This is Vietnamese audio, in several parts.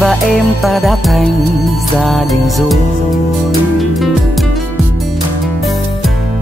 và em ta đã thành gia đình rồi.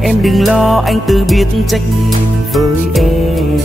Em đừng lo, anh tự biết trách nhiệm với em.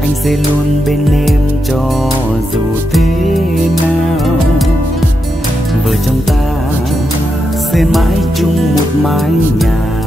Anh sẽ luôn bên em cho dù thế nào. Vợ chồng ta sẽ mãi chung một mái nhà.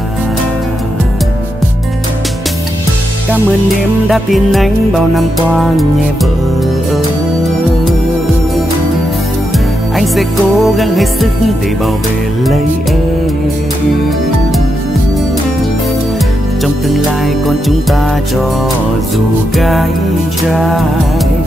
Cảm ơn em đã tin anh bao năm qua nhé vợ. Anh sẽ cố gắng hết sức để bảo vệ lấy em. Trong tương lai con chúng ta cho dù gái trai,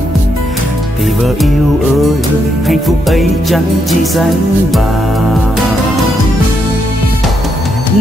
Thì vợ yêu ơi, hạnh phúc ấy chẳng chỉ dành bà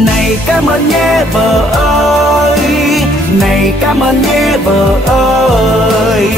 Này cảm ơn nhé vợ ơi này cảm ơn nhé vợ ơi.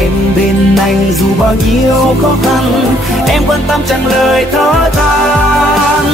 Em bên anh dù bao nhiêu khó khăn, em quan tâm chẳng lời thở than.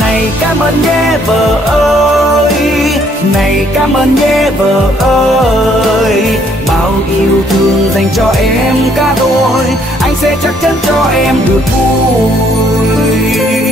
Này cảm ơn nhé vợ ơi, này cảm ơn nhé vợ ơi. Bao yêu thương dành cho em cả đôi, anh sẽ chắc chắn cho em được vui.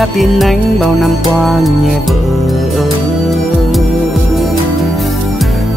Đã tin anh bao năm qua nhé vợ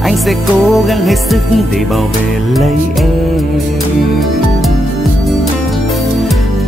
Anh sẽ cố gắng hết sức để bảo vệ lấy em.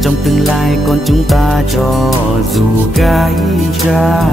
Trong tương lai con chúng ta cho dù gái trai,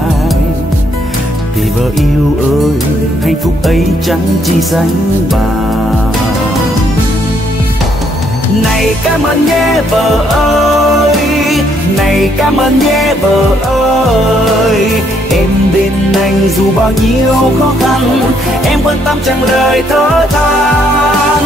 Thì vợ yêu ơi, hạnh phúc ấy chẳng chỉ dành bà. Này cảm ơn nhé vợ ơi này cảm ơn nhé vợ ơi. Em bên anh dù bao nhiêu khó khăn, em quan tâm chẳng lời thở than.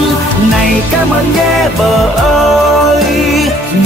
Này cảm ơn nhé vợ ơi,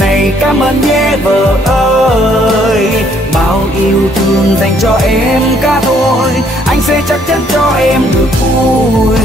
này cảm ơn nhé vợ ơi. Bao yêu thương dành cho em cả thôi, anh sẽ chắc chắn cho em được vui.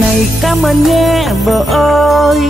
Này cảm ơn nhé vợ ơi,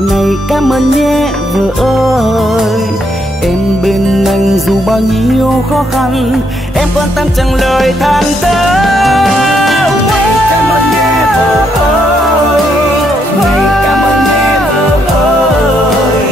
này cảm ơn nhé vợ ơi. Em bên anh dù bao nhiêu khó khăn, Em quan tâm chẳng lời than thở. Cảm ơn em ơi cảm ơn em ơi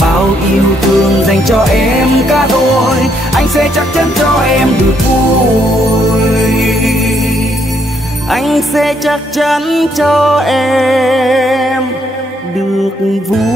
Bao yêu thương dành cho em cả thôi Anh sẽ chắc chắn cho em được vui. Anh sẽ chắc chắn cho em được vui.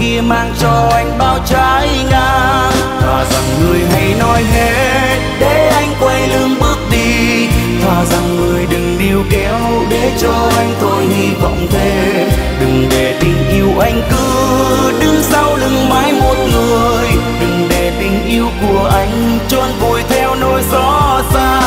Kia mang cho anh bao trái ngang. Thà rằng người hãy nói hết, để anh quay lưng bước đi. Thà rằng người đừng níu kéo, để cho anh thôi hy vọng thêm đừng để tình yêu anh cứ đứng sau lưng mãi một người. Đừng để tình yêu của anh trôn vùi theo nỗi gió xa.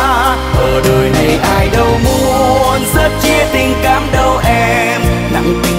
Ở đời này ai đâu muốn, rất chia tình cảm đâu em. Nặng tình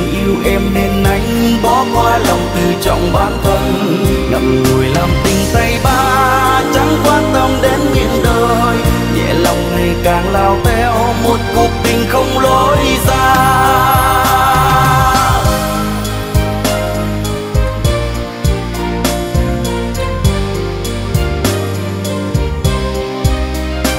lòng từ trọng bản thân. Ngậm ngùi làm tình tay ba, chẳng quan tâm đến những đời. Nhẹ lòng ngày càng lao teo, một cuộc tình không lối ra.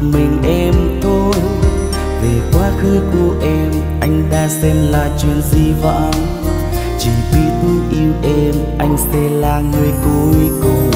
Mình em thôi. Về quá khứ của em, anh đã xem là chuyện gì vãng chỉ biết yêu em, anh sẽ là người cuối cùng.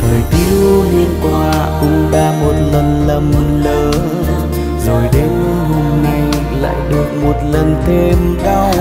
Thời thiếu niên qua cũng đã một lần lầm lỡ. Rồi đến hôm nay lại được một lần thêm đau.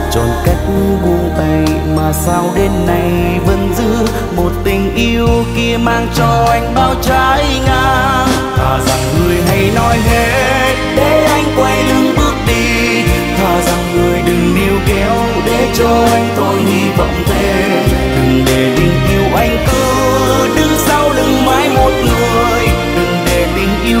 Chọn cách buông tay mà sao đến nay vẫn giữ một tình yêu kia mang cho anh bao trái ngang thà rằng người hãy nói hết để anh quay lưng bước đi, thà rằng người đừng níu kéo. Để cho anh tôi hy vọng về đừng để tình yêu anh cứ đứng sau lưng mãi một người. Đừng để tình yêu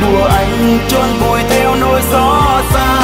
của anh trôn vùi theo nỗi gió xa.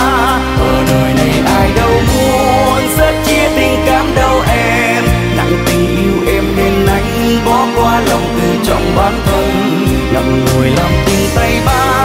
Ở đời này ai đâu muốn rất chia tình cảm đâu em. Nặng tình yêu em nên anh bỏ qua lòng tự trọng bản thân ngậm ngùi làm tình tay ba.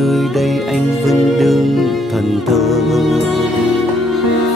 Nơi đây anh vẫn đứng thần thơ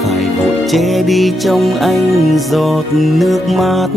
phải vội che đi trong anh giọt nước mắt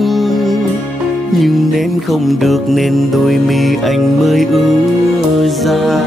nhưng nên không được nên đôi mi anh mới ứa ra.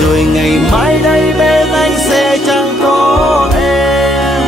Rồi ngày mai đây bên anh sẽ chẳng có em.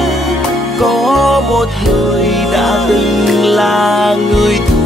Có một người đã từng là người thương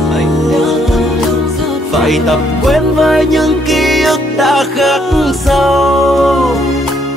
phải tập quen với những ký nước đã khắc sâu,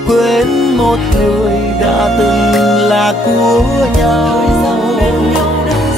quên một người đã từng là của nhau.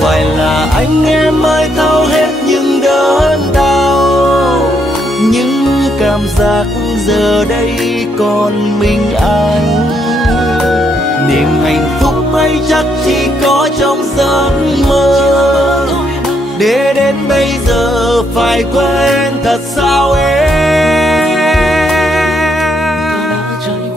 Phải là anh em mới thấu hết những đớn đau, những cảm giác giờ đây còn mình anh. Niềm hạnh phúc ấy chắc chỉ có trong giấc mơ. Để đến bây giờ phải quên thật sao em?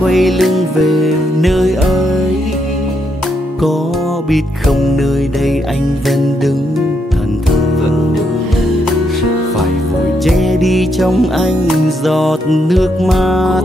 Quay lưng về nơi ấy. Có biết không nơi đây anh vẫn đứng thần thờ. Phải vội che đi trong anh giọt nước mắt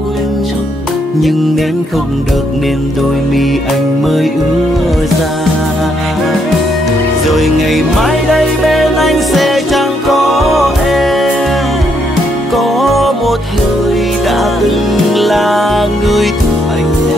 nhưng nén không được nên đôi mi anh mới ứa ra rồi ngày mai đây bên một người đã từng là người thành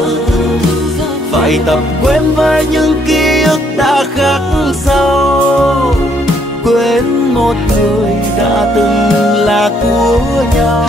phải tập quên với những ký ức đã khắc sâu. Quên một người đã từng là của nhau.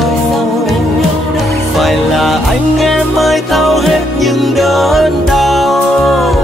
Phải là anh em mới thao hết những đớn đau.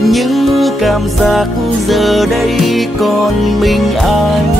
Những cảm giác giờ đây còn mình anh.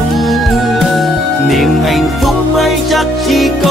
Niềm hạnh phúc ấy chắc chỉ có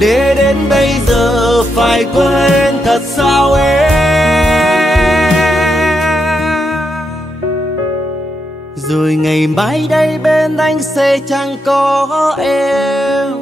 để đến bây giờ phải quên thật sao em? Rồi ngày mai đây bên anh sẽ chẳng có em.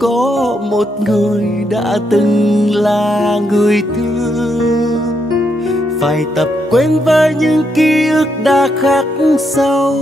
Có một người đã từng là người thương. Phải tập quên với những ký ức đã khắc sâu.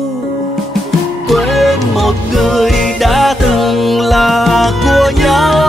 Quên một người đã rằng là của nhau.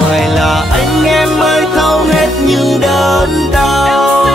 Phải là anh em mới thấu hết những đớn đau.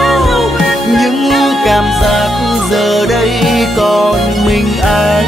Những cảm giác giờ đây còn mình anh.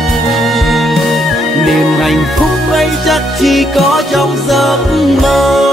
Niềm hạnh phúc ấy chắc chỉ có trong giấc mơ.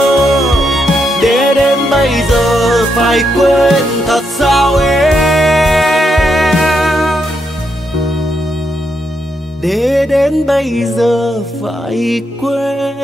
Để đến bây giờ phải quên thật sao em? Để đến bây giờ phải quên.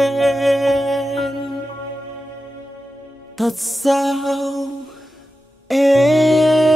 Thật sao em?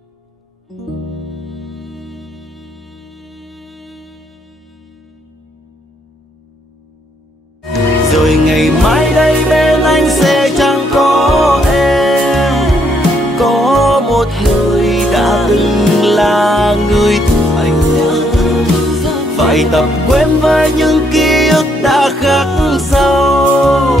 Tập quên với những ký ức đã khắc sâu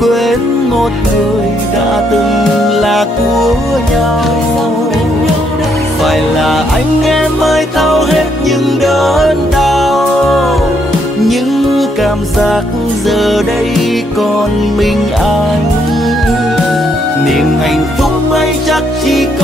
quên một người đã từng là của nhau. Phải là anh em mới thao hết những đớn đau. Những cảm giác giờ đây còn mình anh. Niềm hạnh phúc ấy chắc chỉ có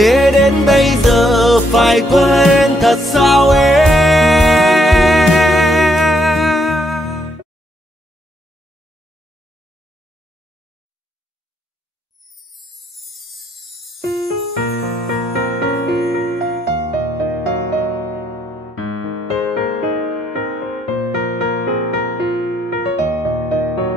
để đến bây giờ phải quên thật sao em?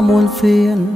Muôn phiền.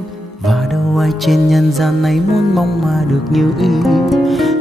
Và đâu ai trên nhân gian này muốn mong mà được như ý.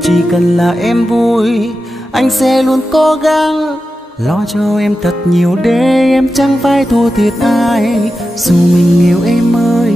Chỉ cần là em vui, anh sẽ luôn cố gắng. Lo cho em thật nhiều để em chẳng phải thua thiệt ai. Dù mình yêu em ơi,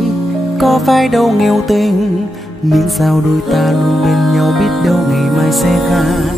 có phải đâu nghèo tình. Miễn sao đôi ta luôn bên nhau biết đâu ngày mai sẽ khác.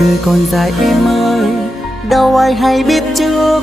Đời còn dài em ơi, đâu ai hay biết trước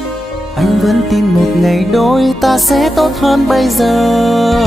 anh vẫn tin một ngày đôi ta sẽ tốt hơn bây giờ.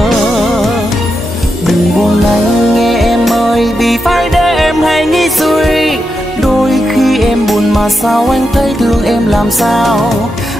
Đừng buồn anh nghe em ơi, vì phải để em hay nghĩ suy. Đôi khi em buồn mà sao anh thấy thương em làm sao?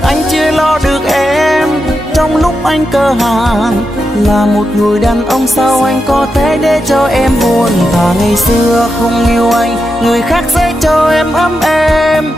Anh chưa lo được em, trong lúc anh cơ hàn. Là một người đàn ông sao anh có thể để cho em buồn? Và ngày xưa không yêu anh, người khác sẽ cho em ấm em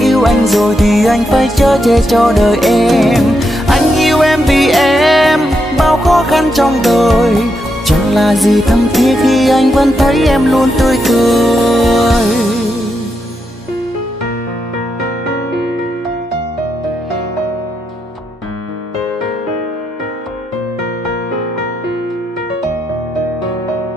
yêu anh rồi thì anh phải chở che cho đời em. Anh yêu em vì em, bao khó khăn trong đời. Chẳng là gì thâm thiết khi anh vẫn thấy em luôn tươi cười.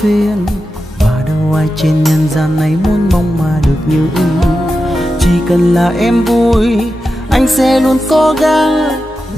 Phiền và đâu ai trên nhân gian này muốn mong mà được như ý. Chỉ cần là em vui, anh sẽ luôn cố gắng.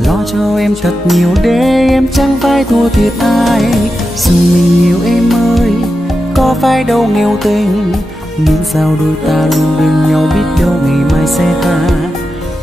Lo cho em thật nhiều để em chẳng phải thua thiệt ai. Dù mình nhiều em ơi, có phải đâu nghèo tình. Miễn sao đôi ta luôn bên nhau biết đâu ngày mai sẽ ta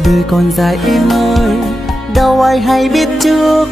đời còn dài em ơi, đâu ai hay biết trước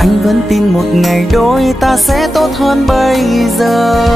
anh vẫn tin một ngày đôi ta sẽ tốt hơn bây giờ.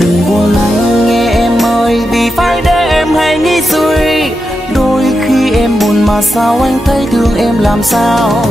Đừng buồn anh nghe em ơi, vì phải để em hay nghĩ suy. Đôi khi em buồn mà sao anh thấy thương em làm sao?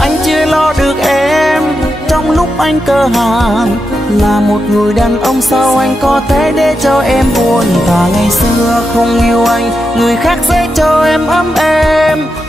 Anh chưa lo được em, trong lúc anh cơ hàng. là một người đàn ông sao anh có thể để cho em buồn? Và ngày xưa không yêu anh, người khác sẽ cho em ấm em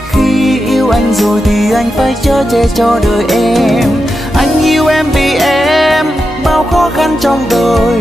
yêu anh rồi thì anh phải chở che cho đời em. Anh yêu em vì em, bao khó khăn trong đời.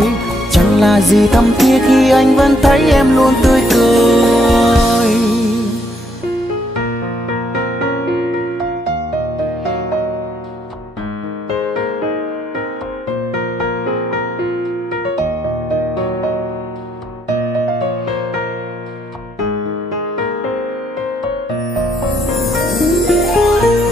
Chẳng là gì thầm thiết khi anh vẫn thấy em luôn tươi cười.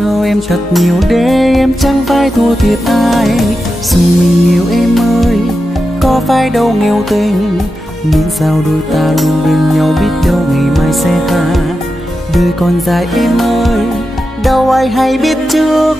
Cho em thật nhiều để em chẳng phải thua thiệt ai. Dù mình yêu em ơi, có phải đâu nghèo tình miễn sao đôi ta luôn bên nhau biết đâu ngày mai sẽ khác đời còn dài em ơi, đâu ai hay biết trước.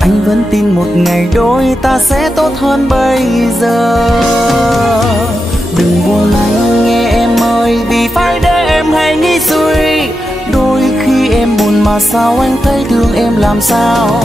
Anh vẫn tin một ngày đôi ta sẽ tốt hơn bây giờ. Đừng buồn anh nghe em ơi, vì phải để em hay nghĩ suy. Đôi khi em buồn mà sao anh thấy thương em làm sao?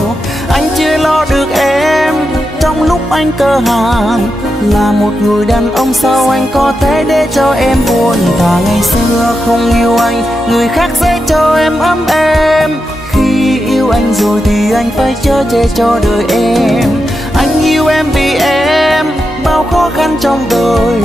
Anh chưa lo được em trong lúc anh cơ hàng, là một người đàn ông sao anh có thể để cho em buồn? Và ngày xưa không yêu anh người khác sẽ cho em ấm em khi yêu anh rồi thì anh phải chở che cho đời em. Anh yêu em vì em bao khó khăn trong đời.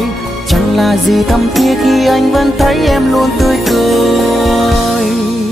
Chẳng là gì thầm thiết khi anh vẫn thấy em luôn tươi cười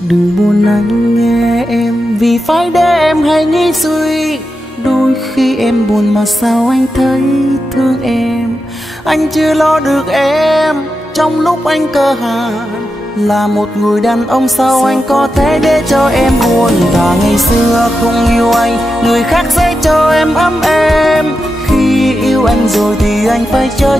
đừng buồn anh nghe em vì phải để em hay nghĩ suy. Đôi khi em buồn mà sao anh thấy thương em? Anh chưa lo được em trong lúc anh cơ hàn. Là một người đàn ông sao anh có thể để cho em buồn? Và ngày xưa không yêu anh người khác sẽ cho em ấm em khi yêu anh rồi thì anh phải chở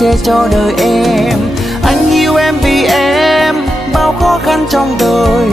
che cho đời em. Anh yêu em vì em bao khó khăn trong đời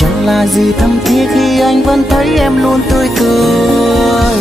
chẳng là gì thâm thiết khi anh vẫn thấy em luôn tươi cười.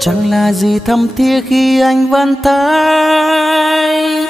Chẳng là gì thâm thiết khi anh vẫn thấy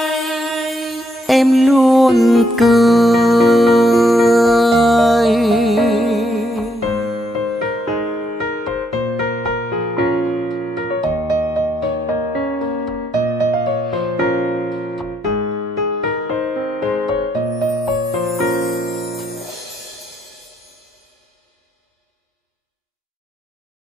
em luôn cười.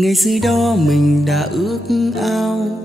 Ngày xưa đó mình đã ước ao,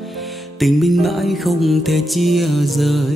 tình mình mãi không thể chia rời.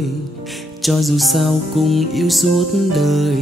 Cho dù sao cũng yêu suốt đời,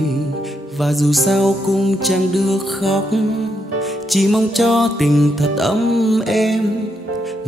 và dù sao cũng chẳng được khóc. Chỉ mong cho tình thật ấm êm,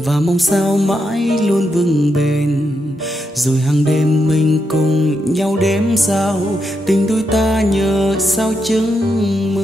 và mong sao mãi luôn vững bền. Rồi hàng đêm mình cùng nhau đếm sao, tình đôi ta nhờ sao chứng mơ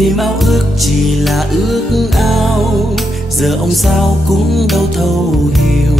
niềm ao ước chỉ là ước ao. Giờ ông sao cũng đâu thấu hiểu.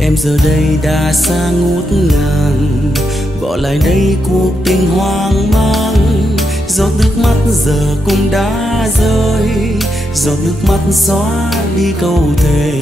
Em giờ đây đã xa ngút ngàn. Bỏ lại đây cuộc tình hoang mang. Giọt nước mắt giờ cũng đã rơi. Giọt nước mắt xóa đi câu thề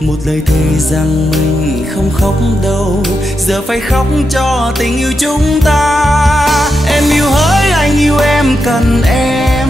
một lời thề rằng mình không khóc đâu. Giờ phải khóc cho tình yêu chúng ta. Em yêu hỡi, anh yêu em, cần em.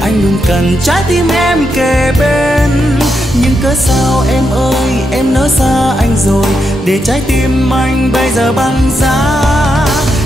Anh luôn cần trái tim em kề bên. Nhưng cớ sao em ơi, em nỡ xa anh rồi. Để trái tim anh bây giờ băng giá.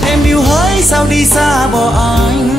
Em yêu hỡi, sao đi xa bỏ anh?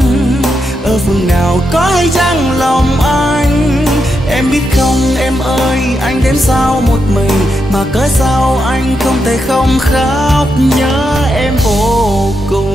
Ở phương nào có hay chăng lòng anh? Em biết không, em ơi, anh đến sao một mình? Mà cớ sao anh không thể không khóc? Nhớ em vô cùng.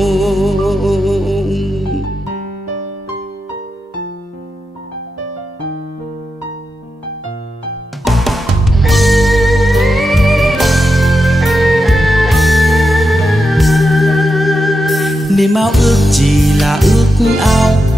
Niềm ao ước chỉ là ước ao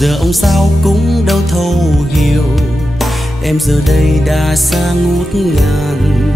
giờ ông sao cũng đâu thấu hiểu. Em giờ đây đã xa ngút ngàn.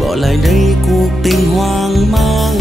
Bỏ lại đây cuộc tình hoang mang.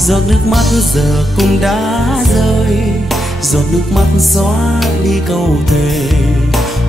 Giọt nước mắt giờ cũng đã rơi. Giọt nước mắt xóa đi câu thề.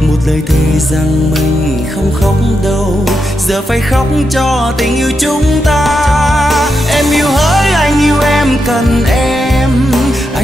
Một lời thề rằng mình không khóc đâu. Giờ phải khóc cho tình yêu chúng ta. Em yêu hỡi, anh yêu em, cần em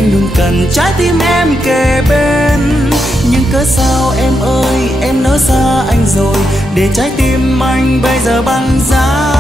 anh luôn cần trái tim em kề bên. Nhưng cớ sao em ơi, em nỡ xa anh rồi. Để trái tim anh bây giờ băng giá.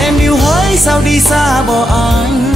Em yêu hỡi sao đi xa bỏ anh.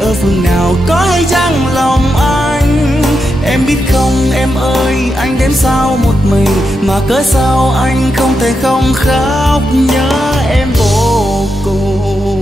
Ở phương nào có hay chăng lòng anh? Em biết không em ơi, anh đếm sao một mình. Mà cớ sao anh không thể không khóc nhớ em vô cùng.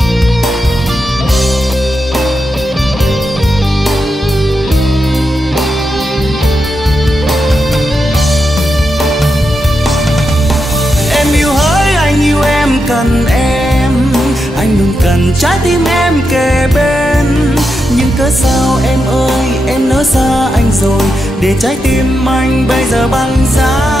Trái tim em kề bên. Nhưng cớ sao em ơi, em nỡ xa anh rồi? Để trái tim anh bây giờ băng giá.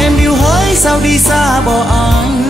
Em yêu hỡi sao đi xa bỏ anh?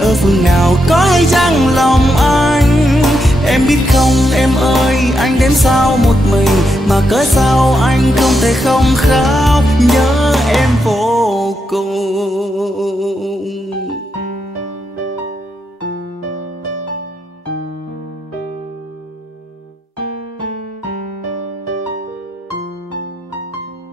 Ở phương nào có hay chăng lòng anh? Em biết không em ơi, anh đến sao một mình? Mà cớ sao anh không thể không khóc nhớ em vô cùng.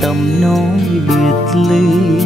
Tâm nói biệt ly.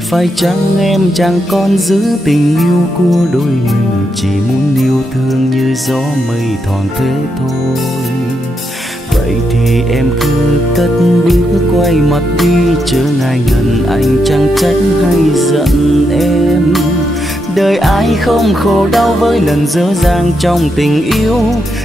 Phải chăng em chẳng còn giữ tình yêu của đôi mình? Chỉ muốn yêu thương như gió mây thoảng thế thôi. Vậy thì em cứ cất bước quay mặt đi, chớ ngại ngần anh chẳng trách hay giận em. Đời ai không khổ đau với lần dở dang trong tình yêu?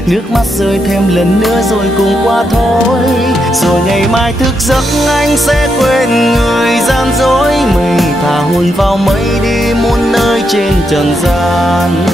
Nước mắt rơi thêm lần nữa rồi cùng qua thôi rồi ngày mai thức giấc anh sẽ quên người gian dối mình. Thả hồn vào mây đi muôn nơi trên trần gian.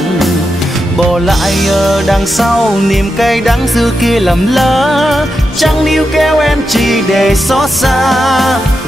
Bỏ lại ở đằng sau niềm cay đắng xưa kia lầm lỡ. Chẳng níu kéo em chỉ để xót xa.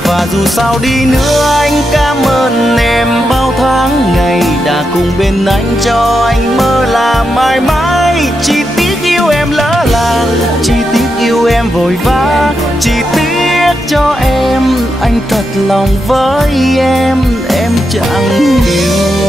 Và dù sao đi nữa anh cảm ơn em bao tháng. Ngày đã cùng bên anh cho anh mơ là mãi mãi. Chỉ tiếc yêu em lỡ làng, chỉ tiếc yêu em vội vã, chỉ tiếc cho em, anh thật lòng với em em chẳng hiểu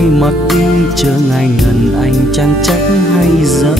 quay mặt đi, chờ ngày ngần anh chẳng trách hay giận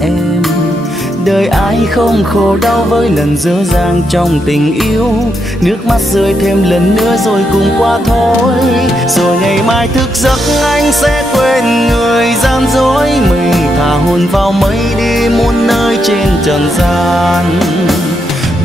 em. Đời ai không khổ đau với lần dở dang trong tình yêu. Nước mắt rơi thêm lần nữa rồi cùng qua thôi. Rồi ngày mai thức giấc anh sẽ quên người gian dối. Mình thả hồn vào mây đi muôn nơi trên trần gian.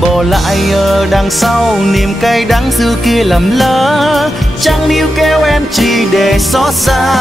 Bỏ lại ở đằng sau, niềm cay đắng xưa kia làm lỡ chẳng níu kéo em chỉ để xót xa.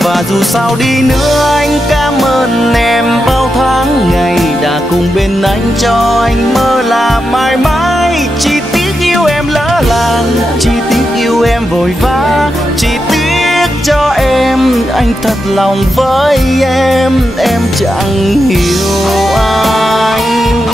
Và dù sao đi nữa, anh cảm ơn em bao tháng ngày đã cùng bên anh cho anh mơ là mãi mãi. Chỉ tiếc yêu em lỡ làng chỉ tiếc yêu em vội vã. Chỉ tiếc cho em, anh thật lòng với em. Em chẳng hiểu anh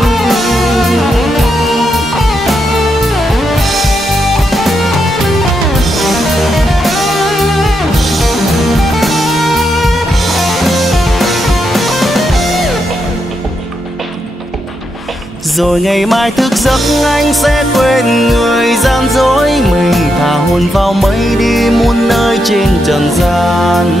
rồi ngày mai thức giấc anh sẽ quên người gian dối mình. Thả hồn vào mây đi muôn nơi trên trần gian.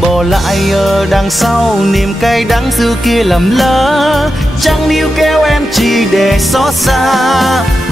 Bỏ lại ở đằng sau niềm cay đắng xưa kia lầm lỡ. Chẳng níu kéo em chỉ để xót xa.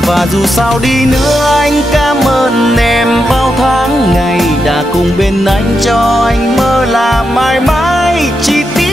Và dù sao đi nữa anh cảm ơn em bao tháng. Ngày đã cùng bên anh cho anh mơ là mãi mãi. Chỉ tiếc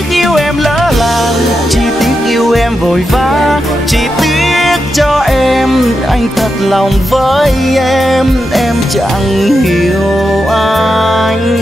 yêu em vội vã. Chỉ tiếc cho em, anh thật lòng với em. Em chẳng hiểu anh.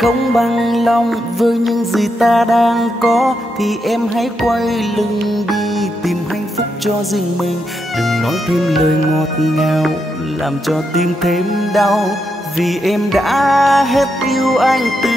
Không bằng lòng với những gì ta đang có, Thì em hãy quay lưng đi, tìm hạnh phúc cho riêng mình. Đừng nói thêm lời ngọt ngào, làm cho tim thêm đau, Vì em đã hết yêu anh từ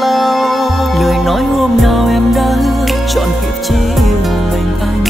lâu. Lời nói hôm nào em đã hứa chọn kiếp chỉ yêu mình anh,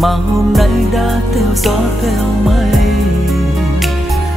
mà hôm nay đã theo gió theo mây.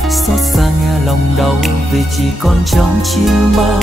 Xót xa nghe lòng đau vì chỉ còn trong chim bao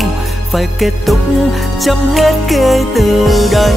phải kết thúc, chấm hết kể từ đây.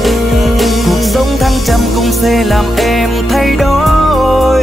Cuộc sống thăng trầm cũng sẽ làm em thay đổi.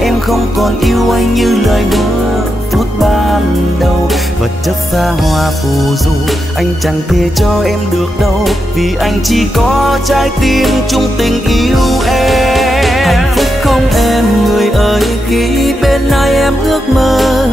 Em không còn yêu anh như lời hứa phút ban đầu. Vật chất xa hoa phù du, Anh chẳng thể cho em được đâu. Vì anh chỉ có trái tim chung tình yêu em. Hạnh phúc không em, người ơi, khi bên ai em ước mơ.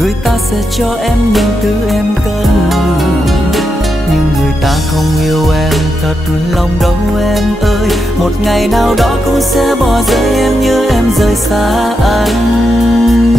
Người ta sẽ cho em những thứ em cần ta không yêu em, thật lòng đâu em ơi. Một ngày nào đó cũng sẽ bỏ rơi em như em rời xa anh.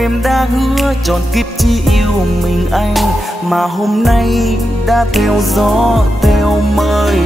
Em đã hứa tròn kiếp chỉ yêu mình anh, mà hôm nay đã theo gió, theo mây.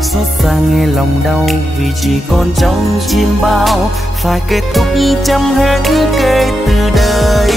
Xót xa nghe lòng đau vì chỉ còn trong chim bao, phải kết thúc chăm hết kể từ đây.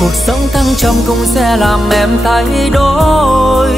Cuộc sống thăng trầm cũng sẽ làm em thay đổi.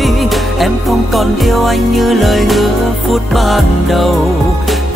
Em không còn yêu anh như lời hứa phút ban đầu.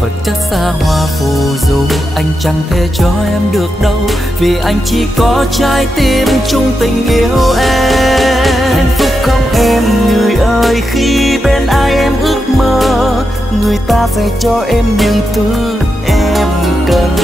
Vật chất xa hoa phù du, anh chẳng thể cho em được đâu, vì anh chỉ có trái tim chung tình yêu em. Hạnh phúc không em, người ơi, khi bên ai em ước mơ, người ta dạy cho em những thứ em cần.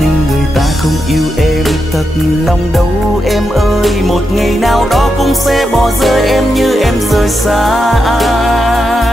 Nhưng người ta không yêu em, thật lòng đâu, em ơi, một ngày nào đó cũng sẽ bỏ rơi em như em rời xa anh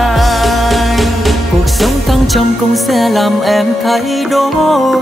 sống công sẽ làm em thay đổi.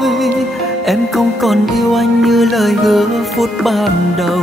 Em không còn yêu anh như lời hứa phút ban đầu.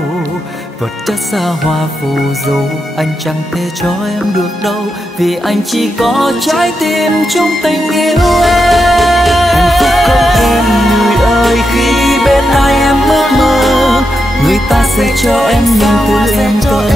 Vật chất xa hoa phù du, anh chẳng thể cho em được đâu. Vì anh chỉ có trái tim chung tình yêu em. Hạnh phúc không em, người ơi, khi bên ai em ước mơ. Người ta sẽ cho em những thứ em cần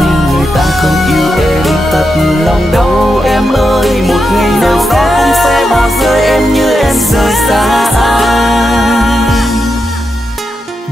nhưng người ta không yêu em thật lòng đau em ơi, một ngày nào đó cũng sẽ bỏ rơi em như em rời xa.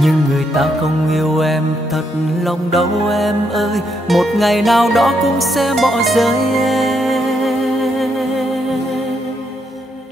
Nhưng người ta không yêu em, thật lòng đau em ơi, một ngày nào đó cũng sẽ bỏ rơi em.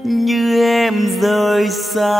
Như em rời xa.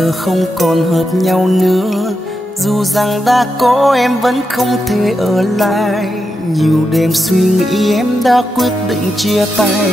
Giờ không còn hợp nhau nữa. Dù rằng đã có em vẫn không thể ở lại. Nhiều đêm suy nghĩ em đã quyết định chia tay.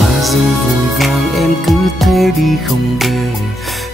Và dù vội vàng em cứ thế đi không về.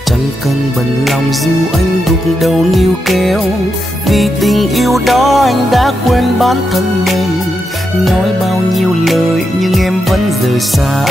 Chẳng cần bận lòng dù anh gục đầu níu kéo. Vì tình yêu đó anh đã quên bản thân mình. Nói bao nhiêu lời nhưng em vẫn rời xa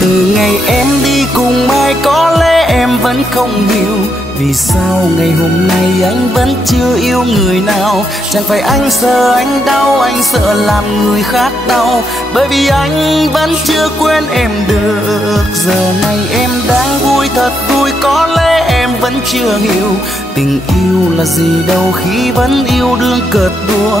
từ ngày em đi cùng ai có lẽ em vẫn không hiểu vì sao ngày hôm nay anh vẫn chưa yêu người nào? Chẳng phải anh sợ anh đau, anh sợ làm người khác đau. Bởi vì anh vẫn chưa quên em được. Giờ này em đang vui thật vui, có lẽ em vẫn chưa hiểu. Tình yêu là gì đâu khi vẫn yêu đương cợt đùa.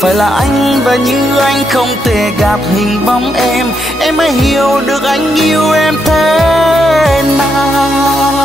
Phải là anh và như anh không thể gặp hình bóng em. Em mới hiểu được anh yêu em thế nào.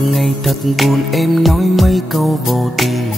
Ngày thật buồn em nói mấy câu vô tình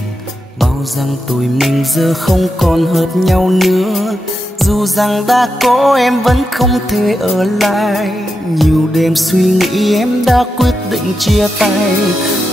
bao rằng tụi mình giờ không còn hợp nhau nữa. Dù rằng đã có em vẫn không thể ở lại. Nhiều đêm suy nghĩ em đã quyết định chia tay.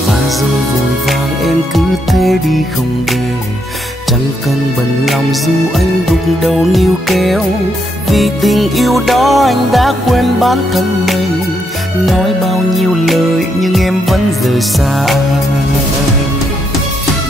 Và rồi vội vàng em cứ thế đi không về, chẳng cần bận lòng dù anh gục đầu níu kéo. Vì tình yêu đó anh đã quên bản thân mình, nói bao vẫn rời xa.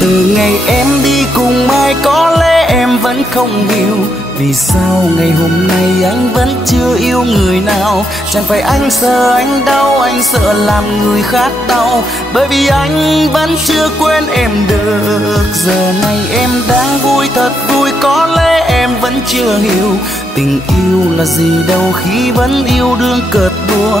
Từ ngày em đi cùng ai, có lẽ em vẫn không hiểu vì sao ngày hôm nay anh vẫn chưa yêu người nào? Chẳng phải anh sợ anh đau, anh sợ làm người khác đau. Bởi vì anh vẫn chưa quên em được. Giờ này em đang vui thật vui, có lẽ em vẫn chưa hiểu. Tình yêu là gì đâu khi vẫn yêu đương cợt đùa.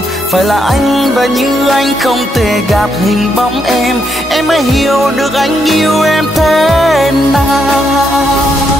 Phải là anh và như anh không thể gặp hình bóng em. Em mới hiểu được anh yêu em thế nào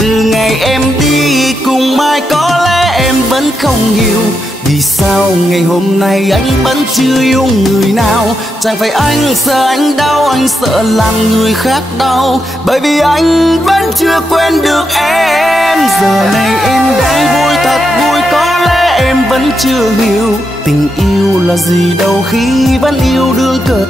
từ ngày em đi cùng mai có lẽ em vẫn không hiểu. Vì sao ngày hôm nay anh vẫn chưa yêu người nào? Chẳng phải anh sợ anh đau, Anh sợ làm người khác đau. Bởi vì anh vẫn chưa quên được em. Giờ này em đang vui thật vui, Có lẽ em vẫn chưa hiểu. Tình yêu là gì đâu khi vẫn yêu đương cợt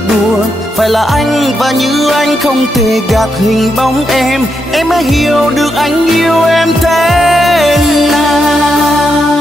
đùa Phải là anh và như anh không thể gạt hình bóng em. Em mới hiểu được anh yêu em thế nào.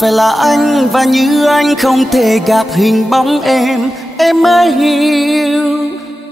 Phải là anh và như anh không thể gạt hình bóng em. Em mới hiểu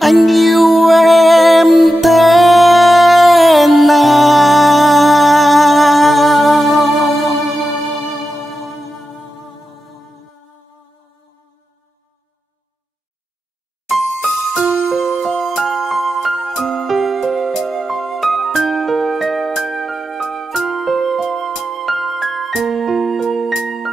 anh yêu em thế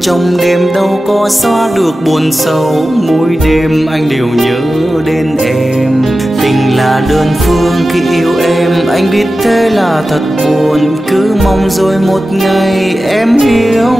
trong đêm đâu có xóa được buồn sâu mỗi đêm anh đều nhớ đến em. Tình là đơn phương, khi yêu em, anh biết thế là thật buồn. Cứ mong rồi một ngày em hiểu.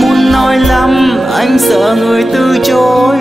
Muốn nói lắm, anh sợ người từ chối.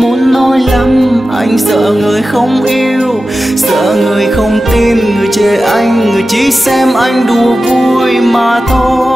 Muốn nói lắm, anh sợ người không yêu. Sợ người không tin, người chê anh, người chỉ xem anh đùa vui mà thôi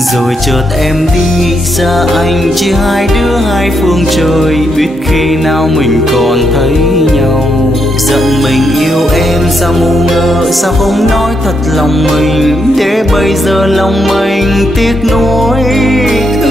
rồi chợt em đi xa anh chỉ hai đứa hai phương trời. Biết khi nào mình còn thấy nhau. Giận mình yêu em sao ngu ngơ, sao không nói thật lòng mình? Để bây giờ lòng mình tiếc nuối.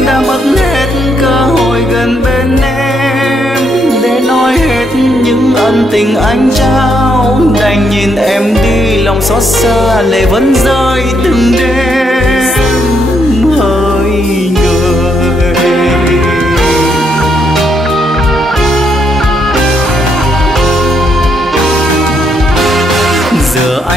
Đã mất hết cơ hội gần bên em. Để nói hết những ân tình anh trao. Đành nhìn em đi, lòng xót xa lệ vẫn rơi từng đêm.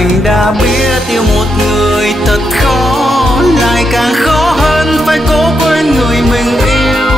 Anh đã biết yêu một người thật khó. Lại càng khó hơn phải cố quên người mình yêu.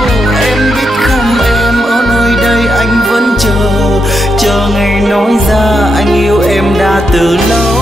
Em biết không, em ở nơi đây anh vẫn chờ. Chờ ngày nói ra anh yêu em đã từ lâu.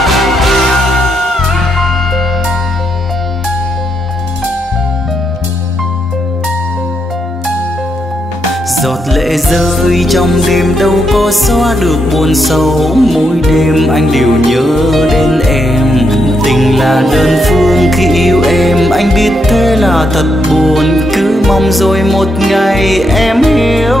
Lệ rơi, trong đêm đâu có xóa được buồn sâu mỗi đêm anh đều nhớ đến em. Tình là đơn phương, khi yêu em, anh biết thế là thật buồn. Cứ mong rồi một ngày em hiểu.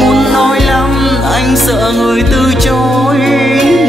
Muốn nói lắm, anh sợ người từ chối.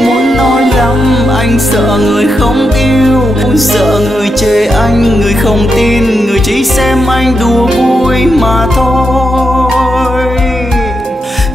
Muốn nói lắm, anh sợ người không yêu. Sợ người chê anh, người không tin. Người chỉ xem anh đùa vui mà thôi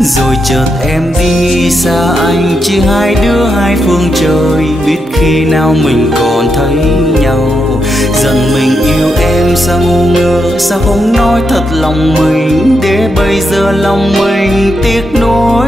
rồi chợt em đi xa anh, chỉ hai đứa, hai phương trời. Biết khi nào mình còn thấy nhau, dần mình yêu em sao ngu ngơ. Sao không nói thật lòng mình, để bây giờ lòng mình tiếc nuối.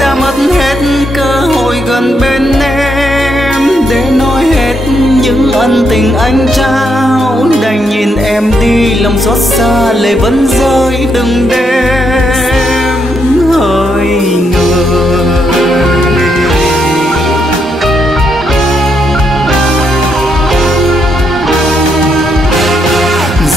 Đã mất hết cơ hội gần bên em, để nói hết những ân tình anh trao. Đành nhìn em đi, lòng xót xa lệ vẫn rơi từng đêm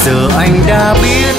giờ anh đã biết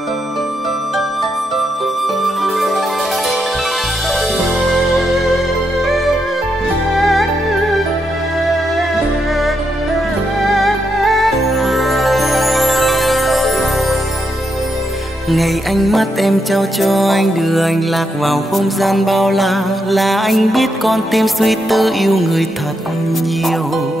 Ngày ánh mắt em trao cho anh, đưa anh lạc vào không gian bao la. Là anh biết con tim suy tư yêu người thật nhiều.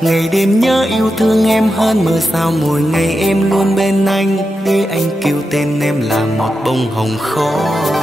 Ngày đêm nhớ yêu thương em hơn mưa sao, mỗi ngày em luôn bên anh. Để anh kêu tên em là một bông hồng khó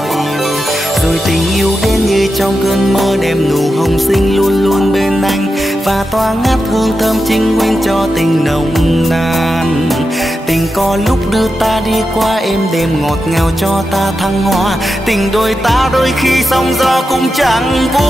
yêu. Rồi tình yêu đến như trong cơn mơ đem nụ hồng xinh luôn luôn bên anh. Và tỏa ngát hương thơm trinh nguyên cho tình nồng nàn có lúc đưa ta đi qua êm đềm ngọt ngào cho ta thăng hoa. Tình đôi ta đôi khi sóng gió cũng chẳng vui.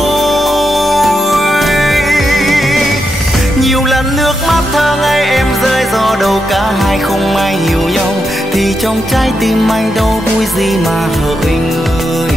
Nhiều lần nước mắt thơ ngây em rơi do đầu cả hai không ai hiểu nhau. Thì trong trái tim anh đâu vui gì mà hỡi người.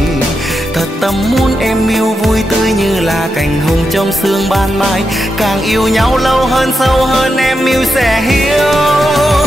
Thật tâm muốn em yêu vui tươi như là cành hồng trong sương ban mai. Càng yêu nhau lâu hơn, sâu hơn em yêu sẽ hiểu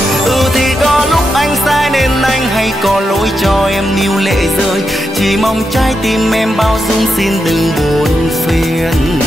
anh sai nên anh hay có lỗi cho em yêu lệ rơi. Chỉ mong trái tim em bao dung xin đừng buồn phiền.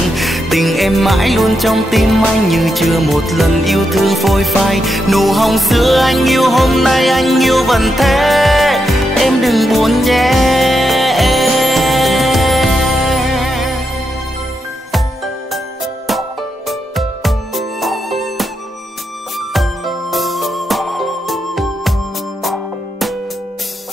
Tình em mãi luôn trong tim anh như chưa một lần yêu thương phôi phai. Nụ hồng xưa anh yêu, hôm nay anh yêu vẫn thế. Em đừng buồn nhé.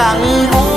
Chẳng vui.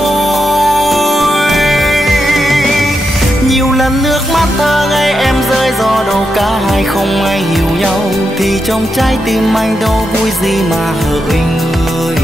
Nhiều lần nước mắt thơ ngây em rơi, do đâu cả hai không ai hiểu nhau. Thì trong trái tim anh đâu vui gì mà hỡi người.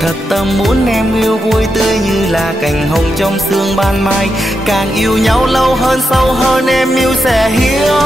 Thật tâm muốn em yêu vui tươi như là cành hồng trong sương ban mai. Càng yêu nhau lâu hơn, sâu hơn em yêu sẽ hiểu.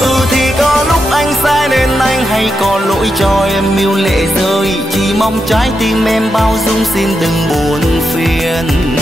Ừ thì con anh sai nên anh hay có lỗi cho em yêu lệ rơi. Chỉ mong trái tim em bao dung, xin đừng buồn phiền.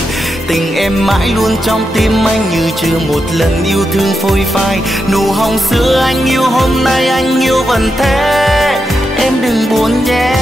Tình em mãi luôn trong tim anh như chưa một lần yêu thương phôi phai. Nụ hồng xưa anh yêu, hôm nay anh yêu vẫn thế. Em đừng buồn nhé.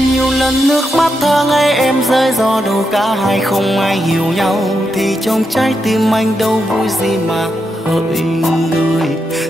Nhiều lần nước mắt thơ ngây em rơi, do đâu cả hai không ai hiểu nhau. Thì trong trái tim anh đâu vui gì mà hỡi người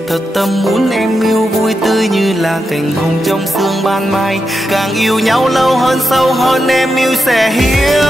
thật tâm muốn em yêu vui tươi như là cành hồng trong sương ban mai. Càng yêu nhau lâu hơn, sâu hơn em yêu sẽ hiểu.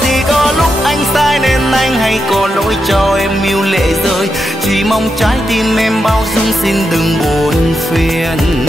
Thì có lúc anh sai nên anh hay có lỗi cho em yêu lệ rơi. Chỉ mong trái tim em bao dung xin đừng buồn phiền.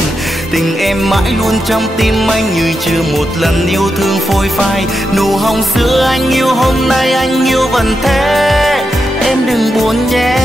Tình em mãi luôn trong tim anh như chưa một lần yêu thương phôi phai. Nụ hồng xưa anh yêu, hôm nay anh yêu vẫn thế em đừng buồn nhé.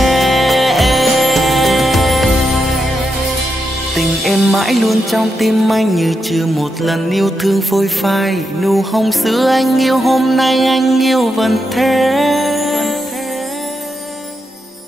Tình em mãi luôn trong tim anh như chưa một lần yêu thương phôi phai. Nụ hồng xưa anh yêu, hôm nay anh yêu vẫn thế.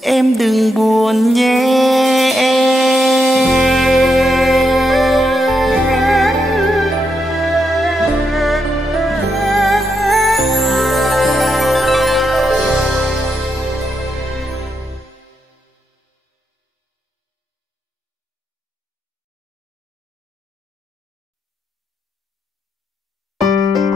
Em đừng buồn nhé. em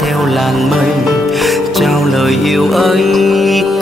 theo làn mây trao lời yêu ấy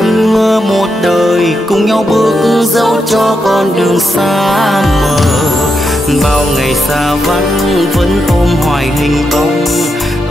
cứ một đời cùng nhau bước dẫu cho con đường xa mờ. Bao ngày xa vắng vẫn ôm hoài hình bóng,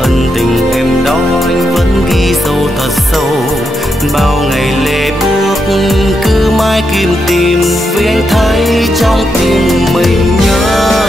ân tình em đó anh vẫn ghi sâu thật sâu. Bao ngày lệ bước cứ mãi kiếm tìm vì anh thấy trong tim mình nhớ.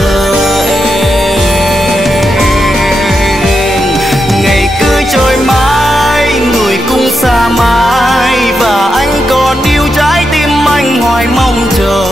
Mãi mong chờ,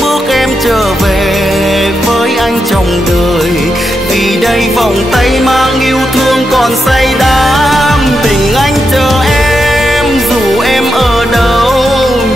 bước em trở về với anh trong đời. Vì đây vòng tay mang yêu thương còn say đắm, tình anh chờ em, dù em ở đâu.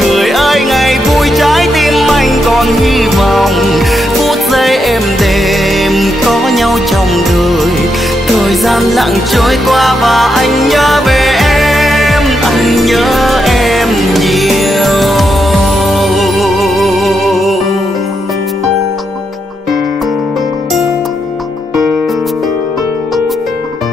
Người ơi, ngày vui trái tim anh còn hy vọng, phút giây em đêm có nhau trong đời. Thời gian lặng trôi qua và anh nhớ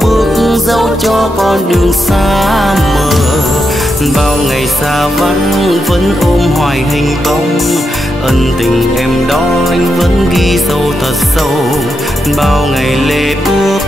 bước dấu cho con đường xa mờ bao ngày xa vắng, vẫn ôm hoài hình bóng. Ân tình em đó anh vẫn ghi sâu thật sâu. Bao ngày lệ bước,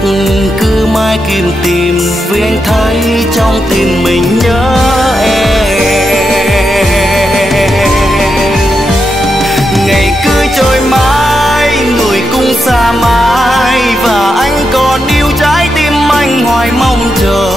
cứ mãi kim tìm vì anh thấy trong tim mình nhớ em. Mong chờ,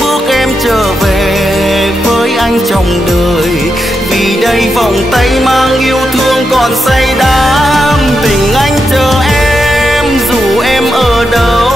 bước em trở về với anh trong đời. Vì đây vòng tay mang yêu thương còn say đắm. Tình anh chờ em, dù em ở đâu.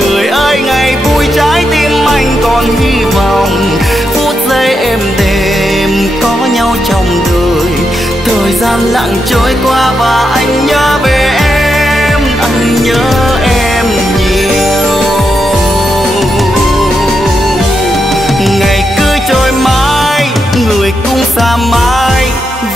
Người ơi, ngày vui trái tim anh còn hy vọng. Phút giây em đêm có nhau trong đời. Thời gian lặng trôi qua và anh nhớ về em, anh nhớ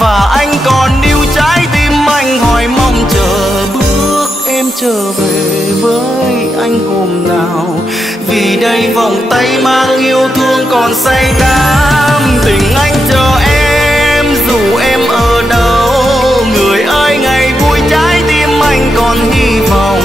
và anh còn yêu trái tim anh hỏi mong chờ bước em trở về với anh hôm nào. Vì đây vòng tay mang yêu thương còn say đắm, tình anh chờ em, dù em ở đâu. Người ơi, ngày vui trái tim anh còn hy vọng,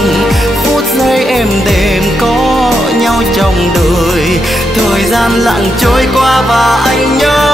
phút giây em đêm có nhau trong đời. Thời gian lặng trôi qua và anh nhớ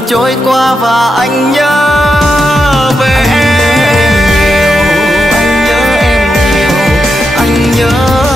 gian trôi qua và anh nhớ về em anh nhớ em nhiều anh nhớ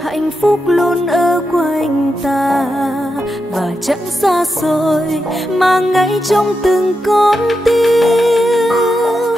hạnh phúc luôn ở quanh ta. Và chẳng xa xôi mà ngay trong từng con tim.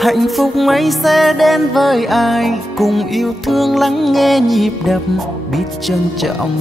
Hạnh phúc ấy sẽ đến với ai cùng yêu thương lắng nghe nhịp đập biết trân trọng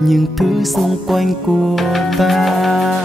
những thứ xung quanh của ta.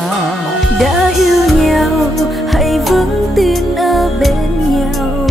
Đã yêu nhau hãy vững tin ở bên nhau.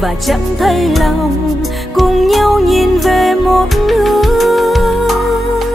Và chẳng thay lòng cùng nhau nhìn về một hướng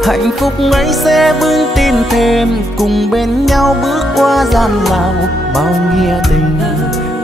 hạnh phúc ấy sẽ vững tin thêm cùng bên nhau bước qua gian lao. Bao nghĩa tình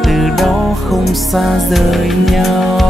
từ đó không xa rời nhau.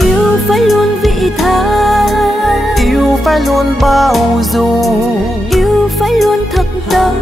Yêu phải luôn vị tha. Yêu phải luôn bao dung yêu phải luôn thật tâm.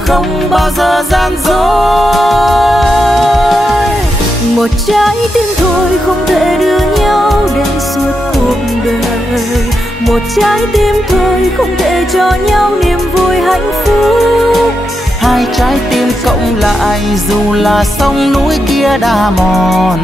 Không bao giờ gian dối. Một trái tim thôi không thể đưa nhau đến suốt cuộc đời. Một trái tim thôi không thể cho nhau niềm vui hạnh phúc. Hai trái tim cộng lại dù là sông núi kia đa mòn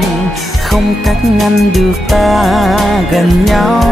không cách ngăn được ta gần nhau.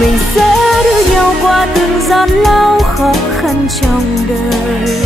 Mình sẽ đưa nhau qua từng gian lao khó khăn trong đời.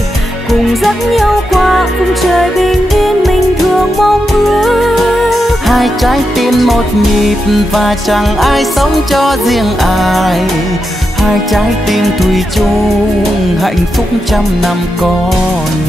Cùng dắt nhau qua vùng trời bình yên mình thường mong hai trái tim một nhịp và chẳng ai sống cho riêng ai. Hai trái tim thủy chung, hạnh phúc trăm năm có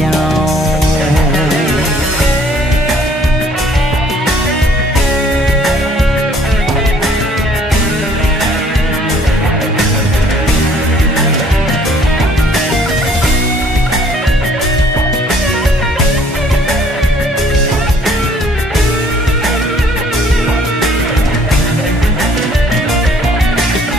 nhau.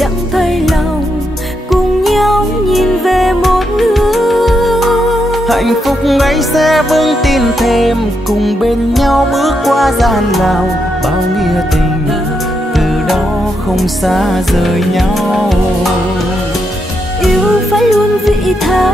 Chẳng thấy lòng cùng nhau nhìn về một hướng hạnh phúc ấy sẽ vững tin thêm cùng bên nhau bước qua gian lao. Bao nghĩa tình từ đó không xa rời nhau. Yêu phải luôn vị tha.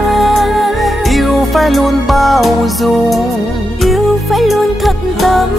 Yêu phải luôn bao dung yêu phải luôn thật tâm.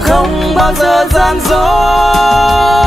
Không bao giờ gian dối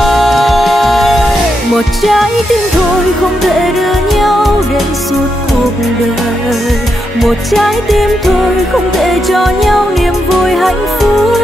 một trái tim thôi không thể đưa nhau đến suốt cuộc đời. Một trái tim thôi không thể cho nhau niềm vui hạnh phúc.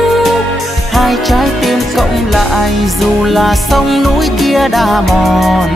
Hai trái tim cộng lại dù là sông núi kia đã mòn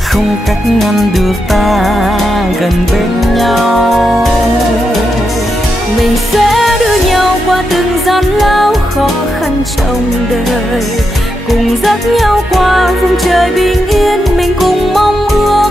không cách ngăn được ta gần bên nhau. Mình sẽ đưa nhau qua từng gian lao khó khăn trong đời cùng dắt nhau qua vùng trời bình yên mình cùng mong ước.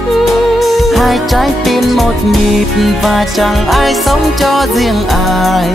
Hai trái tim một nhịp và chẳng ai sống cho riêng ai.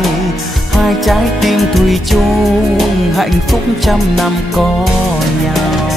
Hai trái tim thủy chung hạnh phúc trăm năm có nhau.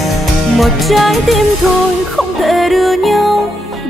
Một trái tim thôi không thể đưa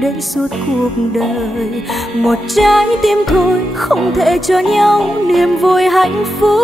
đến suốt cuộc đời. Một trái tim thôi không thể cho nhau niềm vui hạnh phúc.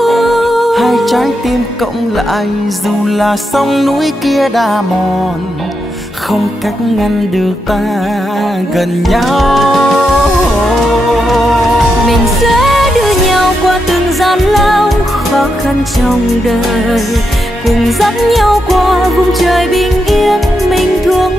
Hai trái tim cộng lại dù là sông núi kia đã mòn không cách ngăn được ta gần nhau. Mình sẽ đưa nhau qua từng gian lao khó khăn trong đời cùng dắt nhau qua vùng trời bình yên mình ước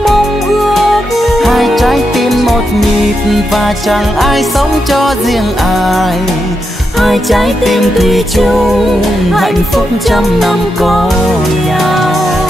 hai trái tim một nhịp và chẳng ai sống cho riêng ai. Hai trái tim tùy chung, hạnh phúc trăm năm có nhau.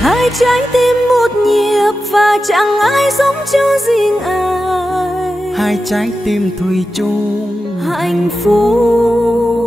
Hai trái tim một nhịp và chẳng ai sống cho riêng ai. Hai trái tim thủy chung, hạnh phúc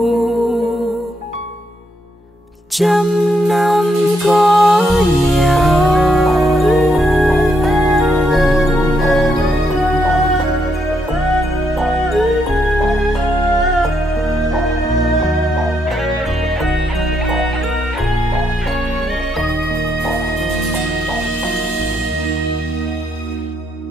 trăm năm có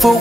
phúc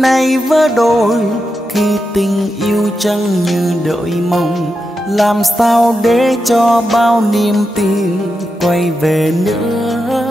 nay vỡ đôi, khi tình yêu chẳng như đợi mong, làm sao để cho bao niềm tin quay về nữa?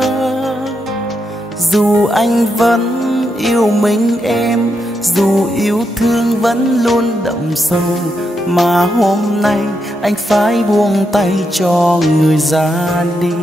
Dù anh vẫn yêu mình em, dù yêu thương vẫn luôn đậm sâu, mà hôm nay anh phải buông tay cho người ra đi.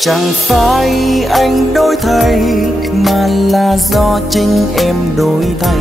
Chẳng phải anh đổi thay mà là do chính em đổi thay.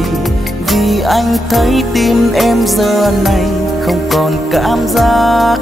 Vì anh thấy tim em giờ này Không còn cảm giác.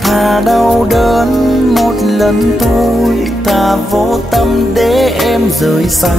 Thà đau đớn một lần thôi, Thà vô tâm để em rời xa.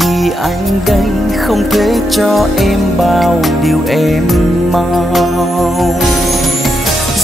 Vì anh đây không thể cho em bao điều em mong.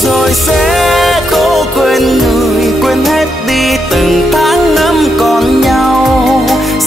Rồi sẽ cố quên người, quên hết đi từng tháng năm còn nhau.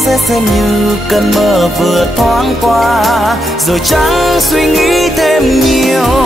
Sẽ xem như cơn mơ vừa thoáng qua, rồi chẳng suy nghĩ thêm nhiều.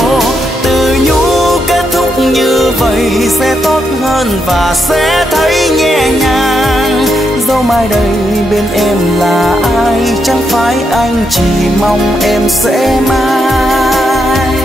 Từ nhũ kết thúc như vậy sẽ tốt hơn và sẽ thấy nhẹ nhàng. Dẫu mai đây bên em là ai, chẳng phải anh chỉ mong em sẽ mãi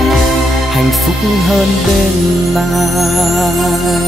hạnh phúc hơn bên này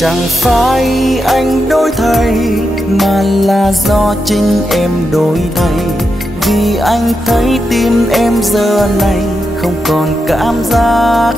chẳng phải anh đổi thay, mà là do chính em đổi thay. Vì anh thấy tim em giờ này không còn cảm giác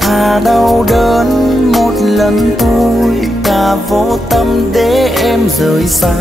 thà đau đớn. Một lần thôi, ta vô tâm để em rời xa.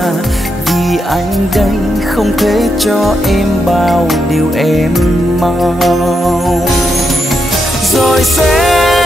Vì anh đây không thể cho em bao điều em mong. Rồi sẽ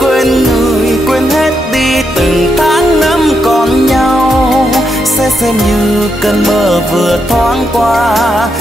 quên người, quên hết đi từng tháng năm còn nhau. Sẽ xem như cơn mơ vừa thoáng qua,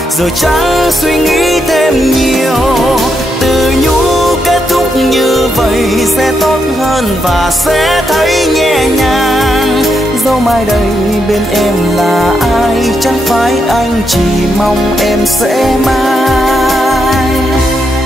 rồi chẳng suy nghĩ thêm nhiều. Từ nhũ kết thúc như vậy sẽ tốt hơn và sẽ thấy nhẹ nhàng. Dẫu mai đây bên em là ai, chẳng phải anh chỉ mong em sẽ mang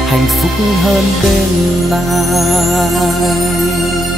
hạnh phúc hơn bên này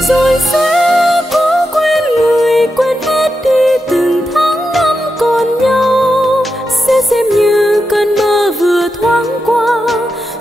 rồi sẽ cố quên người quên hết đi từng tháng năm còn nhau. Sẽ xem như cơn mơ vừa thoáng qua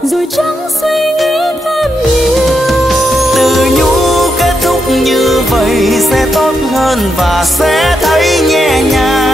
rồi chẳng suy nghĩ thêm nhiều. Từ nhũ kết thúc như vậy sẽ tốt hơn và sẽ thấy nhẹ nhàng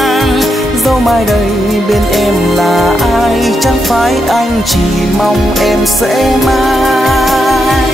mai đây bên em là ai? Chẳng phải anh chỉ mong em sẽ mãi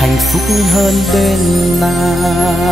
hạnh phúc hơn bên này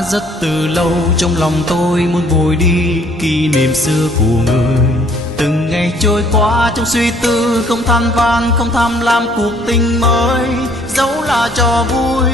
đã rất từ lâu. Trong lòng tôi muốn vùi đi kỷ niệm xưa của người. Từng ngày trôi qua trong suy tư, không than van, không tham lam cuộc tình mới. Dẫu là trò vui,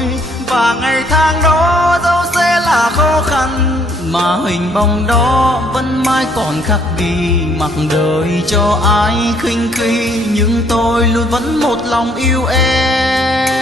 và ngày tháng đó dẫu sẽ là khó khăn, mà hình bóng đó vẫn mãi còn khắc ghi. Mặc đời cho ai khinh khi, nhưng tôi luôn vẫn một lòng yêu em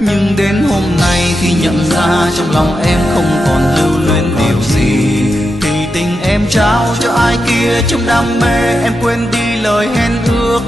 nhưng đến hôm nay khi nhận ra trong lòng em không còn lưu luyến điều gì, thì tình em trao cho ai kia trong đam mê, em quên đi lời hẹn ước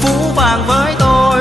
phú vàng với tôi.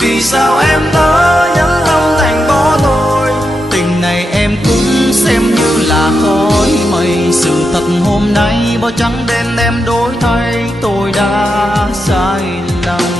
Vì sao em đã nhẫn tâm thành bỏ tôi tình này em cũng xem như là khói mây. Sự thật hôm nay bao trắng đen em đổi thay, tôi đã sai lầm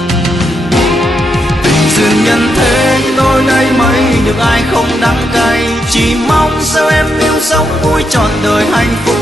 nhân thế, tôi đây mấy được ai không đắng cay. Chỉ mong sao em yêu sống vui trọn đời hạnh phúc.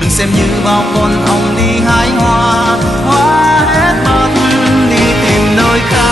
Đừng xem như bao con ong đi hái hoa. Hoa hết mất đi tìm nơi khác.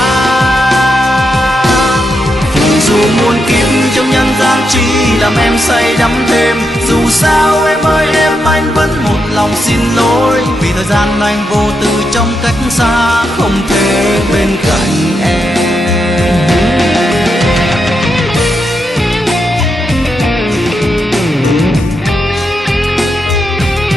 Dù muôn kiếp trong nhân gian chỉ làm em say đắm thêm. Dù sao em ơi, em anh vẫn một lòng xin lỗi. Vì thời gian anh vô tư trong cách xa không thể bên cạnh em.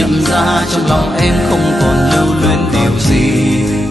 Nhận ra trong lòng em không còn lưu luyến điều gì.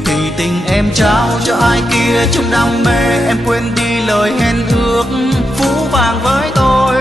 Thì tình em trao cho ai kia trong đam mê, em quên đi lời hẹn ước phú vàng với tôi.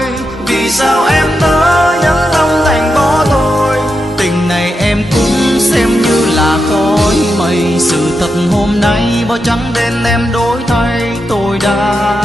Vì sao em đã nhẫn tâm thành bỏ tôi? Tình này em cũng xem như là khói mây. Sự thật hôm nay bao trắng đen em đổi thay, tôi đã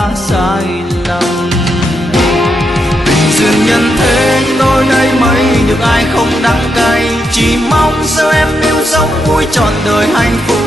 được ai không đắng cay, chỉ mong sao em yêu sống vui trọn đời hạnh phúc.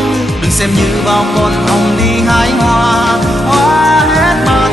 Đừng xem như bao con hồng đi hái hoa hoa hết mất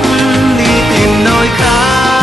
đi tìm nơi khác.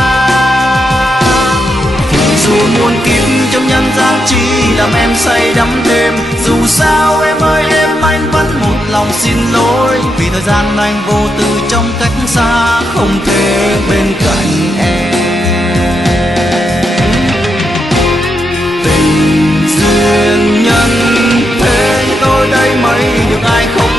Dù muôn kiếp trong nhân gian chỉ làm em say đắm thêm dù sao em ơi, em anh vẫn một lòng xin lỗi. Vì thời gian anh vô tư trong cách xa không thể bên cạnh.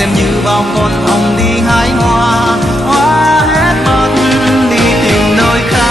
Xem như bao con hồng đi hái hoa. Hoa hết mất đi tìm nơi khác.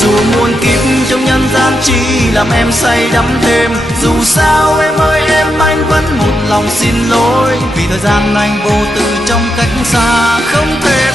Dù muôn kiếp trong nhân gian chỉ làm em say đắm thêm. Dù sao em ơi, em anh vẫn một lòng xin lỗi. Vì thời gian anh vô tư trong cách xa không thể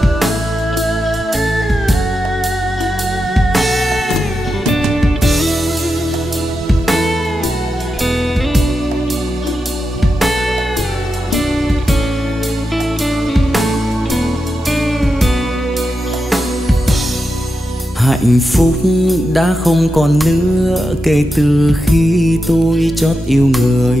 không còn nữa, kể từ khi tôi chót yêu người.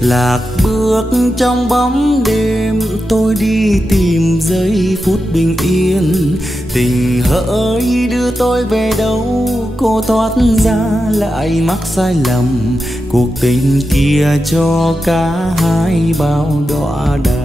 Lạc bước trong bóng đêm, tôi đi tìm giây phút bình yên. Tình hỡi đưa tôi về đâu, cô thoát ra lại mắc sai lầm. Cuộc tình kia cho cả hai bao đọa đầy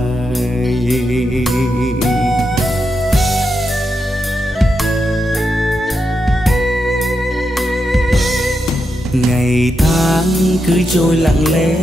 tháng cứ trôi lặng lẽ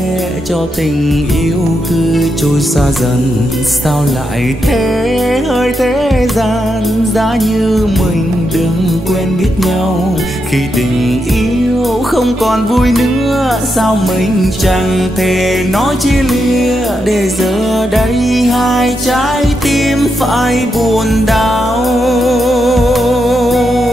cho tình yêu cứ trôi xa dần. Sao lại thế? Hơi thế gian, giá như mình đừng quen biết nhau. Khi tình yêu không còn vui nữa, sao mình chẳng thể nói chia lìa? Để giờ đây hai trái tim phải buồn đau.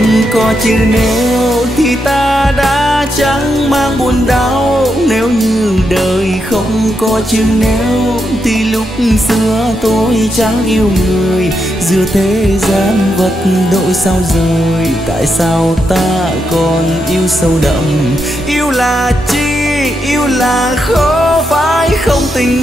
Không có chữ nếu thì ta đã chẳng mang buồn đau. Nếu như đời không có chữ nếu thì lúc xưa tôi chẳng yêu người. Giữa thế gian vật đổi sao rồi tại sao ta còn yêu sâu đậm? Yêu là chi, yêu là khó phải không tình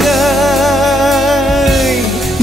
ơi?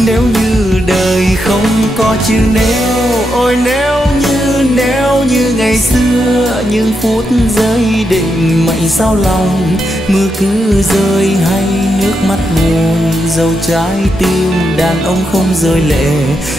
Nếu như đời không có chữ nếu ôi, nếu như nếu như ngày xưa những phút giây định mệnh sao lòng, mưa cứ rơi hay nước mắt buồn, dầu trái tim đàn ông không rơi lệ.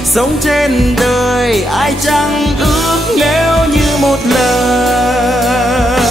Sống trên đời ai chẳng ước nếu như một lần?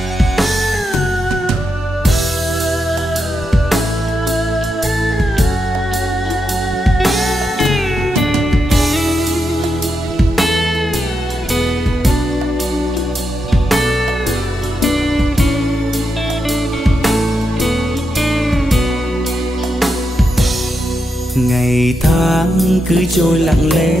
Cứ trôi lặng lẽ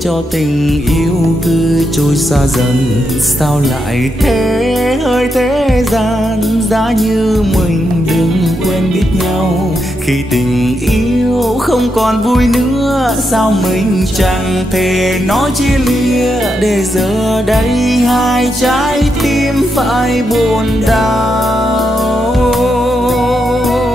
cho tình yêu cứ trôi xa dần. Sao lại thế? Hơi thế gian, giá như mình đừng quên biết nhau. Khi tình yêu không còn vui nữa, sao mình chẳng thể nói chia lìa? Để giờ đây hai trái tim phải buồn đau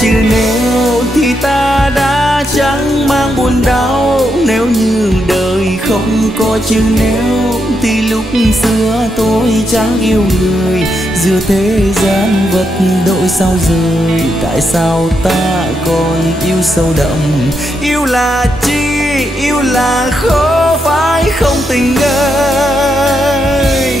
chứ nếu thì ta đã chẳng mang buồn đau, nếu như đời không có chữ nếu thì lúc xưa tôi chẳng yêu người. Giữa thế gian vật đổi sao rời, tại sao ta còn yêu sâu đậm? Yêu là chi? Yêu là khó phải không tình ơi.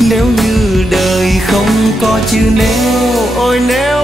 Nếu như đời không có chữ nếu, ôi nếu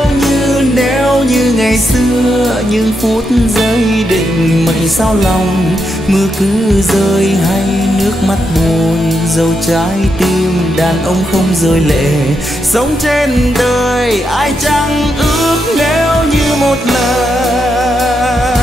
như ngày xưa, những phút giây định mệnh sao lòng. Mưa cứ rơi hay nước mắt buồn dầu trái tim đàn ông không rơi lệ. Sống trên đời ai chẳng ước nếu như một lần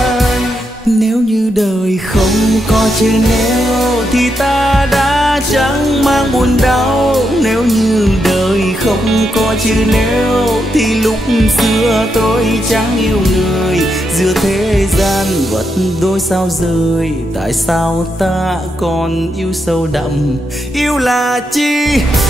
có chữ nếu thì ta đã chẳng mang buồn đau. Nếu như đời không có chữ nếu thì lúc xưa tôi chẳng yêu người. Giữa thế gian vật đôi sao rời, tại sao ta còn yêu sâu đậm? Yêu là chi?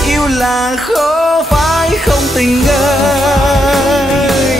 Yêu là khó phải không tình ơi?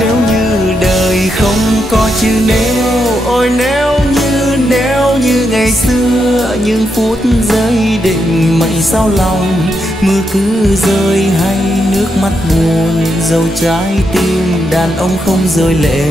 Nếu như đời không có chữ nếu, ôi nếu như nếu như ngày xưa những phút giây định mệnh sao lòng, mưa cứ rơi hay nước mắt buồn dầu trái tim đàn ông không rơi lệ.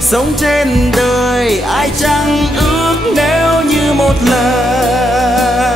Sống trên đời ai chẳng ước nếu như một lần.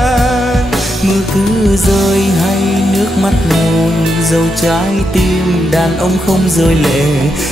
Mưa cứ rơi hay nước mắt buồn dầu trái tim đàn ông không rơi lệ.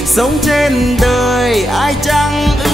Sống trên đời ai chẳng ước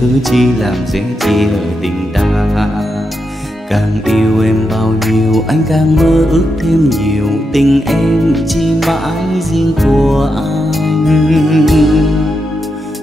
cứ chi làm dễ chia tình ta. Càng yêu em bao nhiêu, anh càng mơ ước thêm nhiều. Tình em chi mãi riêng của anh.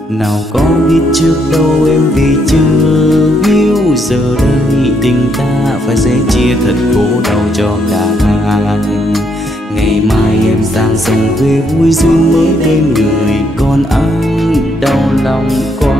Nào có biết trước đâu em vì chưa yêu. Giờ đây tình ta phải sẽ chia thật khổ đau cho cả hai. Ngày mai em sang sông về vui duyên mới bên người. Còn anh đau lòng quá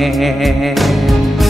em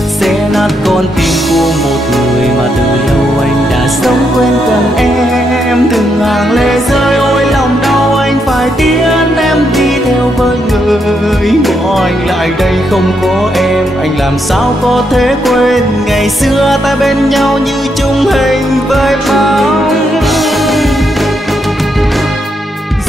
Sẽ nát con tim của một người mà từ lâu anh đã sống quên cần em. Từng hàng lệ rơi, ôi lòng đau, anh phải tiến em đi theo với người Bỏ anh lại đây không có em, Anh làm sao có thể quên? Ngày xưa ta bên nhau như chung hình với bóng.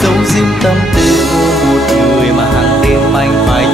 Dấu riêng tâm tư của một người Mà hàng đêm anh phải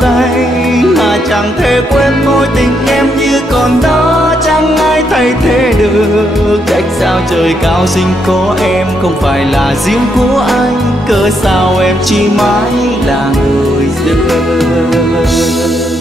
cay Mà chẳng thể quên mối tình em như còn đó. Chẳng ai thay thế được Cách sao trời cao sinh có em. Không phải là riêng của anh, Cớ sao em chỉ mãi là người dưng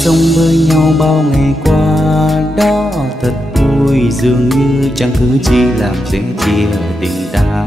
Mình sống với nhau bao ngày qua. Đó thật vui, dường như chẳng cứ chi làm dễ chia tình ta.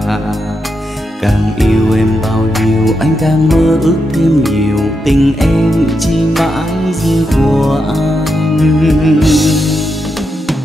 Càng yêu em bao nhiêu, anh càng mơ ước thêm nhiều. Tình em chi mãi riêng của anh.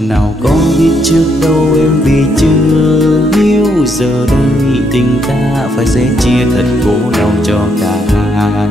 Nào có biết trước đâu em vì chưa yêu giờ đây tình ta phải sẽ chia thật cố đau cho cả hai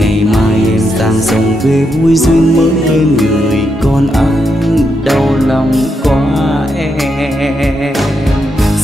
ngày mai em sang sông về vui duyên mới lên người con anh đau lòng quá em.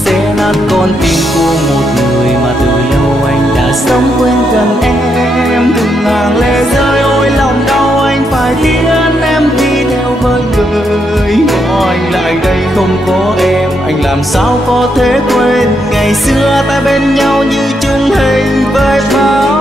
Sẽ nát con tim của một người mà từ lâu anh đã sống quên gần em. Từng hàng lệ rơi, ôi lòng đau anh phải tiến em đi theo với người. Có anh lại đây không có em, anh làm sao có thể quên? Ngày xưa ta bên nhau như chung hình với bao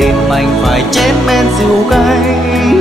đêm anh phải chém men rượu cay.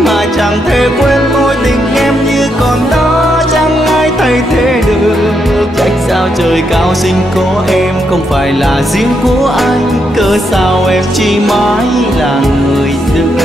Mà chẳng thể quên mối tình em như còn đó, chẳng ai thay thế được. Trách sao trời cao sinh có em không phải là riêng của anh. Cớ sao em chỉ mãi là người dưng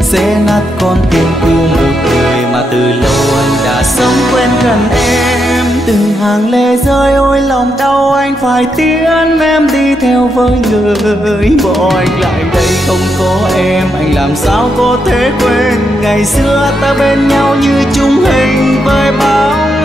sẽ nát con tim của một người mà từ lâu anh đã sống quen gần em từng hàng lệ rơi, ôi lòng đau anh phải tiến em đi theo với người bỏ anh lại đây. Không có em, anh làm sao có thể quên? Ngày xưa ta bên nhau như chung hình với bóng.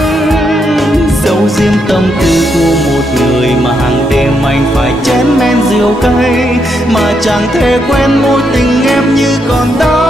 Dấu riêng tâm tư của một người mà hàng đêm anh phải chén men rượu cay. Mà chẳng thể quên mối tình em như còn đó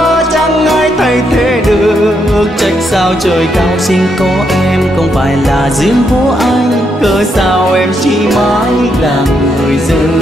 không ai thay thế được. Trách sao trời cao sinh có em, không phải là riêng của anh. Cớ sao em chỉ mãi là người dưng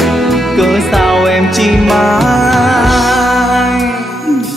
cớ sao em chỉ mãi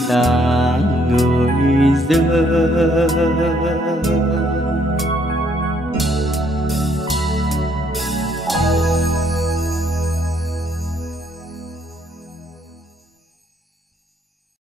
là người dưng